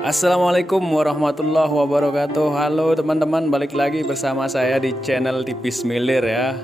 Assalamualaikum warahmatullahi wabarakatuh. Halo teman-teman balik lagi bersama saya di channel Tipis Milir ya.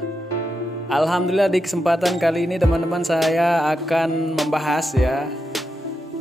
Alhamdulillah di kesempatan kali ini teman-teman saya akan membahas ya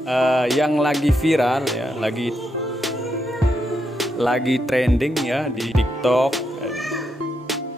uh, Yang lagi viral ya Lagi lagi trending ya di TikTok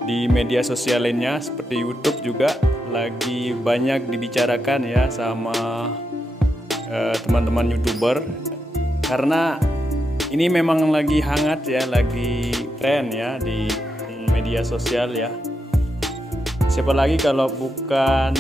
Di media sosial lainnya seperti Youtube juga Lagi banyak dibicarakan ya sama eh, teman-teman uh, youtuber karena ini memang lagi hangat ya, lagi tren ya di media sosial ya. Siapa lagi kalau bukan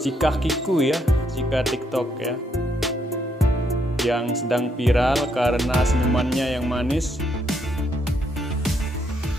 Cika Kiku ya, Cika TikTok ya. Yang sedang viral karena senyumannya yang manis.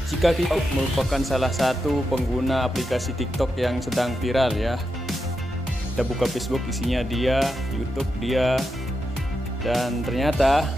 Cika Kiku merupakan salah satu pengguna aplikasi TikTok yang sedang viral ya. Kita buka Facebook isinya dia, YouTube dia, dan ternyata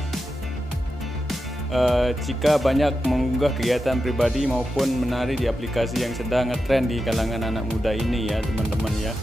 uh, jika banyak mengunggah kegiatan pribadi maupun menari di aplikasi yang sedang ngetrend di kalangan anak muda ini ya teman-teman ya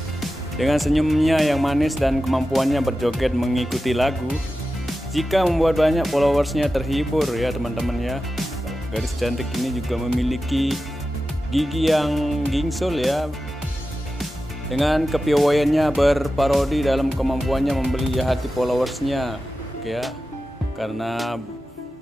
dengan senyumnya yang manis dan kemampuannya berjoget mengikuti lagu jika membuat banyak followersnya terhibur ya teman-teman ya gadis cantik ini juga memiliki gigi yang gingsul ya dengan kepiawaiannya berparodi dalam kemampuannya membeli hati followersnya ya karena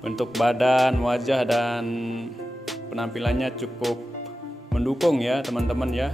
bentuk badan wajah dan penampilannya cukup mendukung ya teman-teman ya.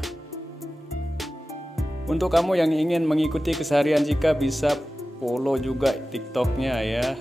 Untuk kamu yang ingin mengikuti keseharian Jika bisa follow juga tiktoknya ya.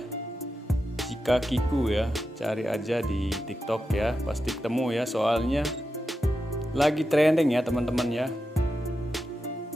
Jika Kiku ya cari aja di tiktok ya pasti ketemu ya. Soalnya lagi trending ya teman-teman ya.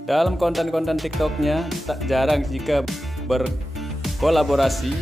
Dalam konten-konten TikToknya tak jarang jika berkolaborasi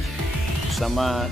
sama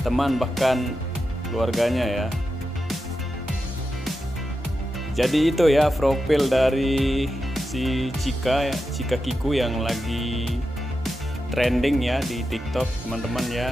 teman bahkan keluarganya ya. Jadi itu ya profil dari si Cika ya, Cika Kiku yang lagi trending ya di TikTok teman-teman ya.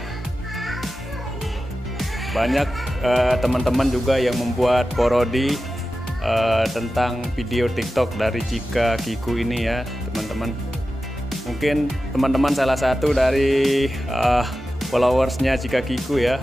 Banyak uh, teman-teman juga yang membuat parodi uh, tentang video TikTok dari Cika Kiku ini ya teman-teman mungkin teman-teman salah satu dari uh, followersnya Cika Kiku ya.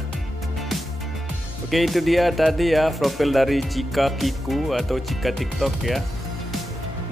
Oke itu dia tadi ya profil dari Cika Kiku atau Cika TikTok ya.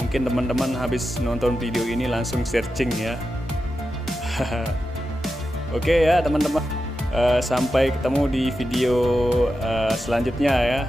Mungkin teman-teman habis nonton video ini langsung searching ya. Oke ya teman-teman. Uh, sampai ketemu di video uh, selanjutnya ya.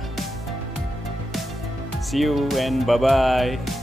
See you and bye bye.